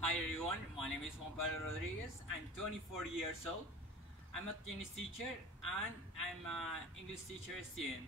Hi everyone, my name is Juan Pablo Rodriguez. I'm 24 years old. I'm a tennis teacher and I'm an English teacher student.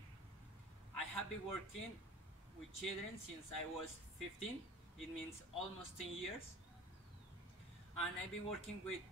I have been working with children since I was 15. It means almost 10 years. And I've been working with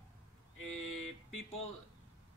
uh, people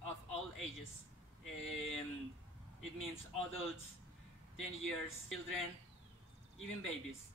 of all ages. Um, it means adults, 10 years, children, even babies.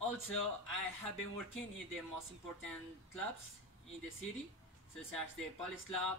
Also, I have been working in the most important clubs in the city, such as the Police Club,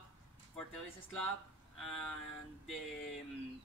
Fortaleza Club, and the um,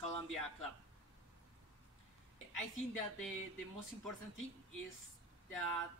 Columbia Club. I think that the, the most important thing is that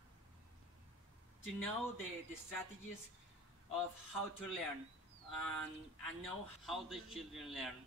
to know the, the strategies of how to learn and, and know how the children learn.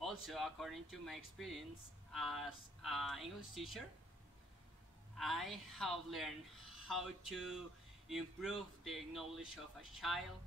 Also, according to my experience as an English teacher, I have learned how to improve the knowledge of a child,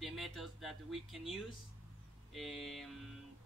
the methods that we can use, um,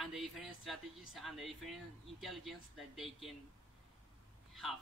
and the different strategies and the different intelligence that they can have.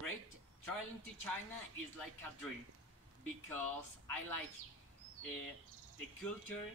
Great, traveling to China is like a dream because I like uh, the culture,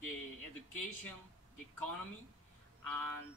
the education, the economy, and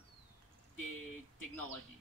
the technology.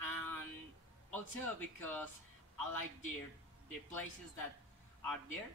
And also because I like the, the places that are there,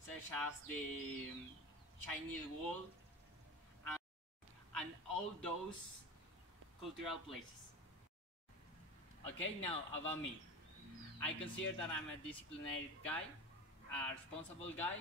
such as the um, Chinese Wall and, and all those cultural places. Okay, now about me. I consider that I'm a disciplined guy, a responsible guy,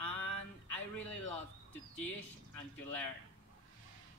and I really love to teach and to learn.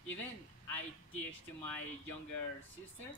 Even I teach to my younger sister,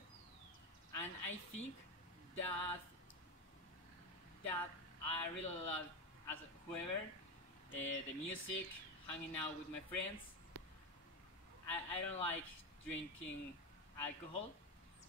and I think that that I really love as whoever uh, the music, hanging out with my friends. I, I don't like drinking alcohol.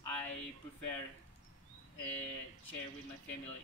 I prefer uh, share with my family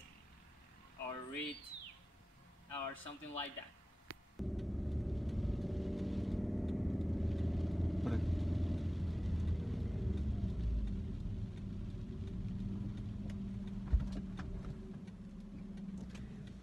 or read or something like that.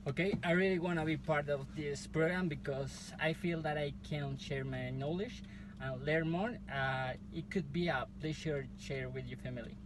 Okay, I really want to be part of this program because I feel that I can share my knowledge and learn more. Uh, it could be a pleasure to share with your family.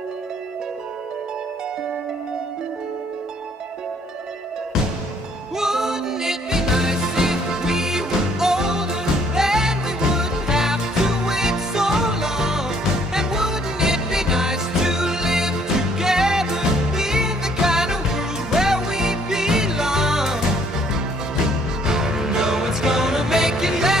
gonna make you last.